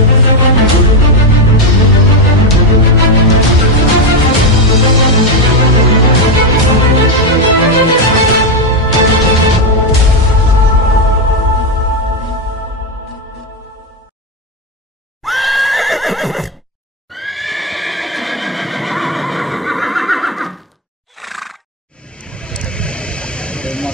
Terima kasih.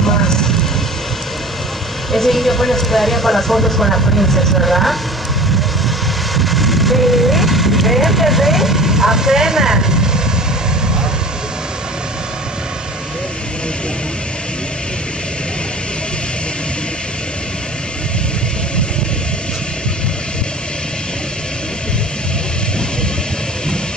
La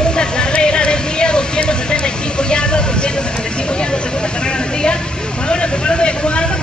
segunda carrera del día, 275 yardas, 275 yardas, segunda carrera del día. De cuarta,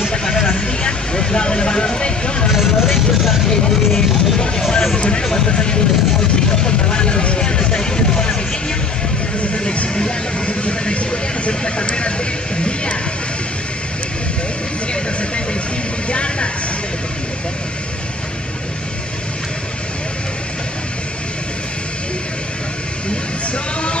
So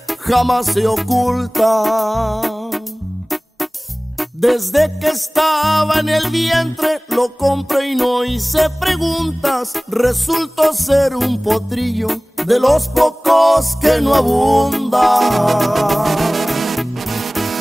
jamás se ocultan. Desde que estaba en el vientre lo compré y no hice preguntas. Resultó ser un potrillo de los pocos que no abundan.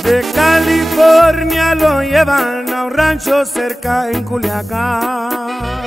De California lo llevan a un rancho cerca en Culiacán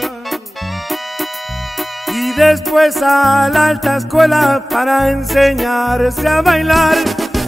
después a la alta escuela para enseñarse a bailar.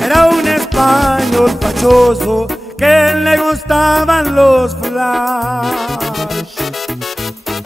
Era un español fachoso que le gustaban los flash.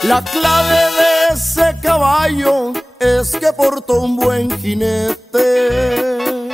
La clave de ese caballo es que portó un buen jinete.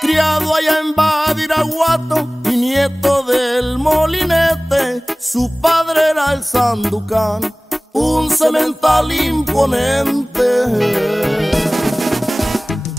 Criado allá en Badiraguato y nieto del molinete, su padre era el sanducán un cemental imponente.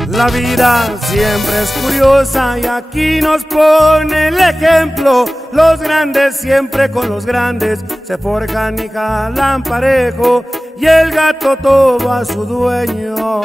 La vida siempre es curiosa y aquí nos pone el ejemplo. Los grandes siempre con los grandes se forjan y jalan parejo y el gato todo a su dueño.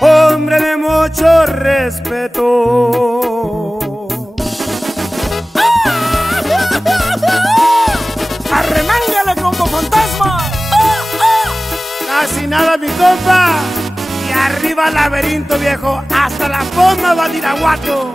Hombre de mucho respeto. Arriba laberinto, viejo. Hasta la forma, Badiraguato.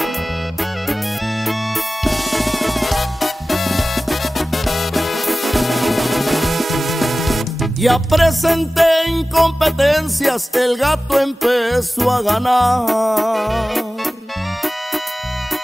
Ya presenté incompetencias, el gato empezó a ganar.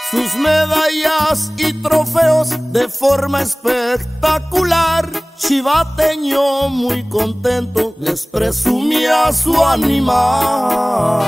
Sus medallas y trofeos de forma espectacular. Chivateño muy contento les presumía su animal.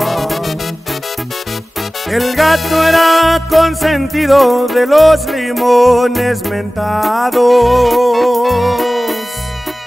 El gato era consentido de los limones mentados.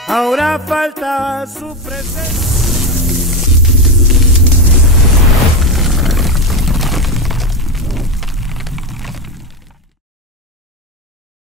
Ahora falta su presencia.